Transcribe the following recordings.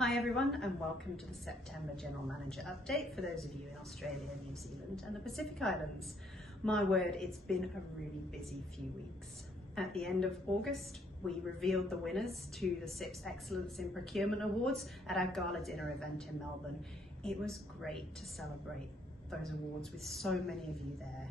Hi everyone and welcome to the September General Manager update for those of you in Australia, New Zealand and the Pacific Islands. My word, it's been a really busy few weeks. At the end of August, we revealed the winners to the CIPS Excellence in Procurement Awards at our gala dinner event in Melbourne. It was great to celebrate those awards with so many of you there.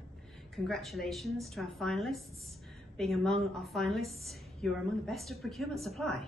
Congratulations to our finalists. Being among our finalists, you're among the best of procurement supply.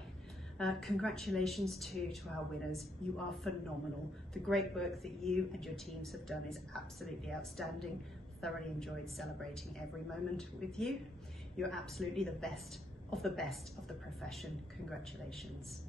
Uh, congratulations too to our winners. You are phenomenal. The great work that you and your teams have done is absolutely outstanding. Thoroughly enjoyed celebrating every moment with you. You're absolutely the best of the best of the profession. Congratulations.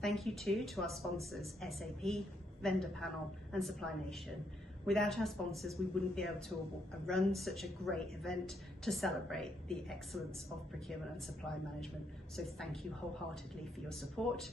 Thank you too to our sponsors, SAP, VendorPanel and Supply Nation. Without our sponsors, we wouldn't be able to run such a great event to celebrate the excellence of procurement and supply management. So thank you wholeheartedly for your support.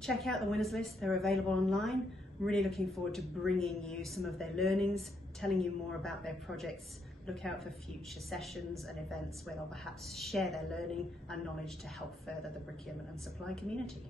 Check out the winners list, they're available online. Really looking forward to bringing you some of their learnings, telling you more about their projects. Look out for future sessions and events where they'll perhaps share their learning and knowledge to help further the procurement and supply community.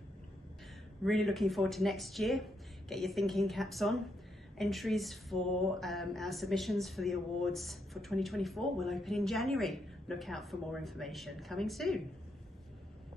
Really looking forward to next year. Get your thinking caps on. Entries for um, our submissions for the awards for 2024 will open in January. Look out for more information coming soon.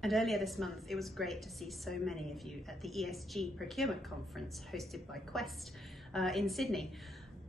And earlier this month, it was great to see so many of you at the ESG Procurement Conference hosted by Quest uh, in Sydney.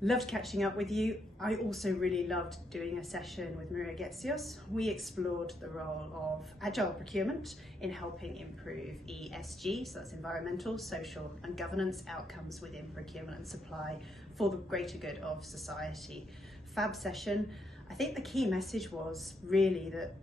Loved catching up with you. I also really loved doing a session with Maria Getzios. We explored the role of agile procurement in helping improve ESG, so that's environmental, social and governance outcomes within procurement and supply for the greater good of society. Fab session. I think the key message was really that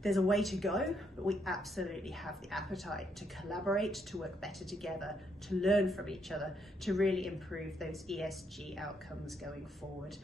there's a way to go, but we absolutely have the appetite to collaborate, to work better together, to learn from each other, to really improve those ESG outcomes going forward.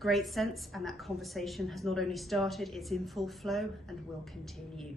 Great sense, and that conversation has not only started, it's in full flow and will continue.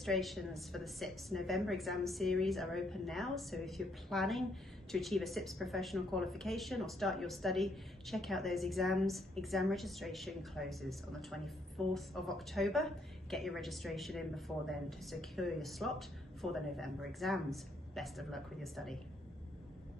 Registrations for the CIPS November exam series are open now, so if you're planning to achieve a CIPS professional qualification or start your study, check out those exams. Exam registration closes on the 24th of October. Get your registration in before then to secure your slot for the November exams. Best of luck with your study.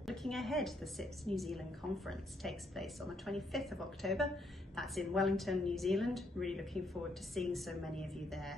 Looking ahead, the CIPS New Zealand Conference takes place on the 25th of October. That's in Wellington, New Zealand. Really looking forward to seeing so many of you there.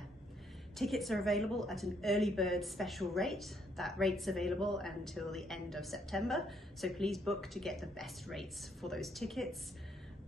Tickets are available at an early bird special rate. That rate's available until the end of September, so please book to get the best rates for those tickets.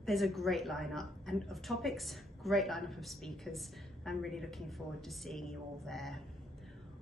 There's a great lineup and of topics, great lineup of speakers. I'm really looking forward to seeing you all there.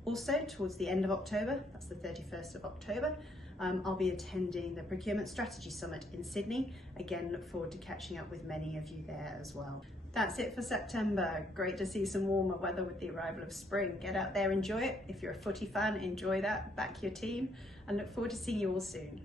Also, towards the end of October, that's the 31st of October, um, I'll be attending the Procurement Strategy Summit in Sydney. Again, look forward to catching up with many of you there as well. That's it for September. Great to see some warmer weather with the arrival of spring. Get out there, enjoy it. If you're a footy fan, enjoy that, back your team, and look forward to seeing you all soon.